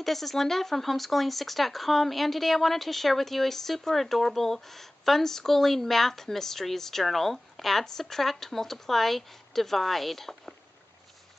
Hi, this is Linda from homeschoolingsix.com and today I wanted to share with you a super adorable fun schooling math mysteries journal. Add, subtract, multiply, divide.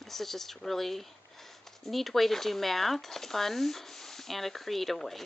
This is just a really neat way to do math, fun, and a creative way.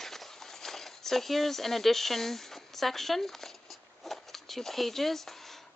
So here's an addition section, two pages.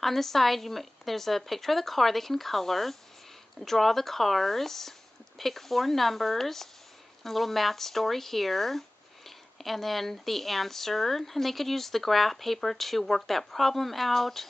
On the side, you, there's a picture of the car they can color. Draw the cars, pick four numbers, a little math story here and then the answer and they could use the graph paper to work that problem out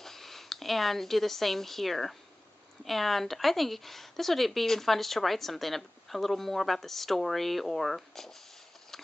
and do the same here. And I think this would be even fun just to write something a, a little more about the story or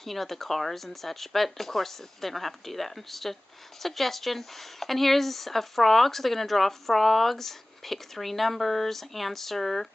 you know the cars and such but of course they don't have to do that. Just a suggestion. And here's a frog so they're going to draw frogs pick three numbers answer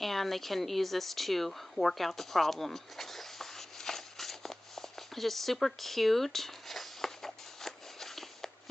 and they can use this to work out the problem. It's just super cute.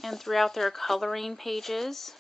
And throughout their coloring pages.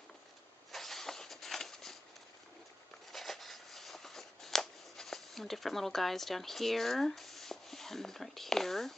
And different little guys down here and right here.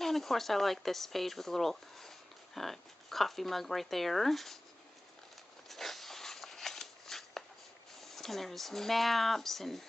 And of course I like this page with a little uh, coffee mug right there. And there's maps and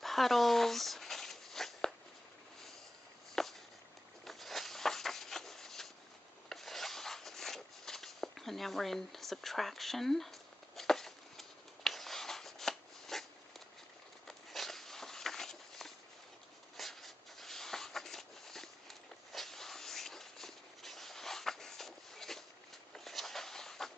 puddles. And now we're in subtraction.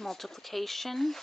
Multiplication.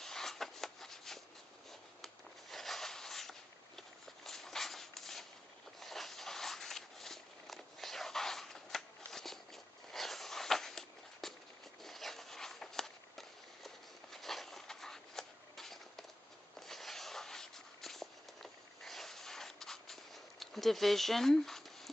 Division,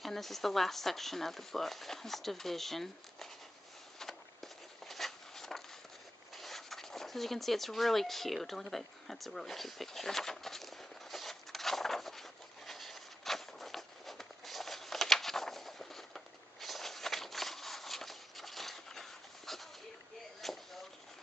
and this is the last section of the book, is division. As you can see, it's really cute. Look at that. That's a really cute picture.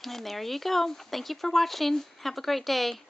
And there you go. Thank you for watching. Have a great day.